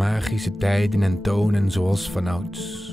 magische tijden en tonen zoals vanouds.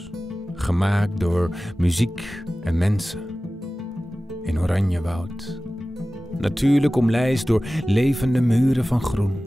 Gemaakt door muziek en mensen. In Oranjewoud. Natuurlijk omlijst door levende muren van groen.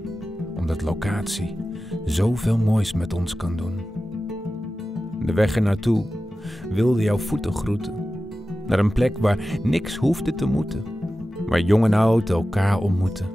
Omdat locatie zoveel moois met ons kan doen. De weg er naartoe wilde jouw voeten groeten. Naar een plek waar niks hoefde te moeten. Waar jong en oud elkaar ontmoeten.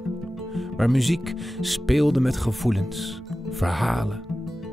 Waar muziek speelde met gevoelens, verhalen.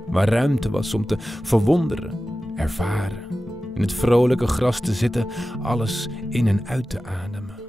Waar ruimte was om te verwonderen, ervaren. In het vrolijke gras te zitten, alles in en uit te ademen.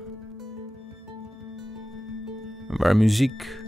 Waar muziek,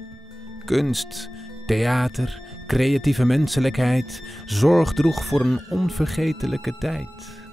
kunst, theater, creatieve menselijkheid zorg droeg voor een onvergetelijke tijd.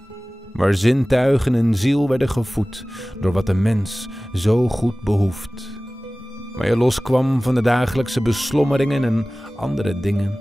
Waar zintuigen en ziel werden gevoed door wat de mens zo goed behoeft. Waar je loskwam van de dagelijkse beslommeringen en andere dingen.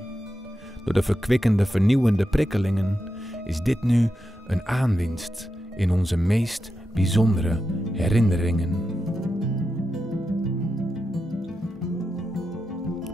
Door de verkwikkende, vernieuwende prikkelingen is dit nu een aanwinst in onze meest bijzondere herinneringen.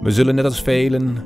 We zullen net als velen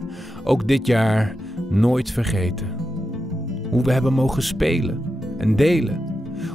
ook dit jaar nooit vergeten hoe we hebben mogen spelen en delen,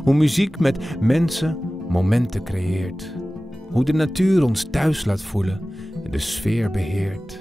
hoe muziek met mensen momenten creëert, hoe de natuur ons thuis laat voelen en de sfeer beheert.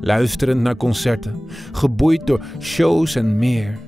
Luisterend naar concerten, geboeid door shows en meer.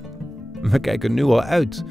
We kijken nu al uit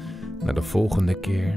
naar de volgende keer.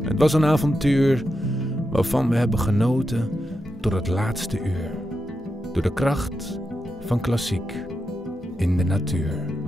Het was een avontuur waarvan we hebben genoten tot het laatste uur. Door de kracht van klassiek in de natuur.